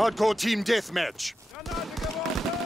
Hardcore team deathmatch.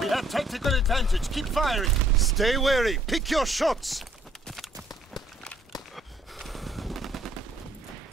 We have tactical advantage. Keep firing. Stay wary. Pick your shots.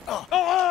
Ah!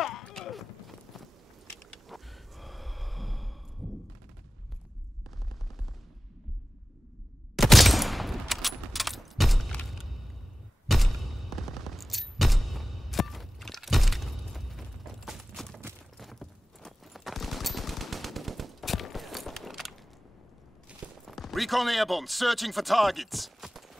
Recon airborne, searching for targets.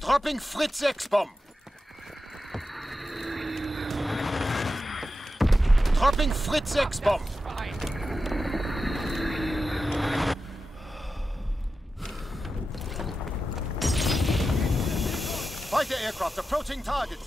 Dropping Fritz X-Bomb. Dropping Fritz X-Bomb. Fighter aircraft approaching target.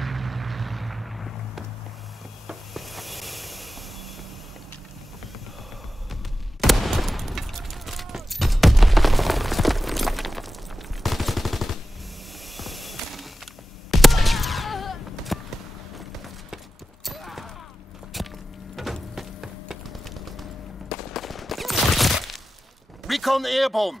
Recon airborne.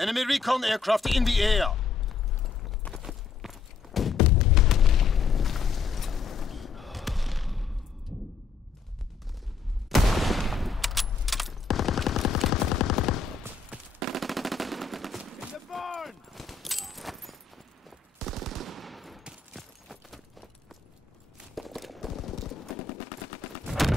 Enemy recon aircraft in the air.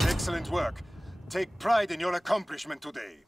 Excellent work. Take pride in your accomplishment today.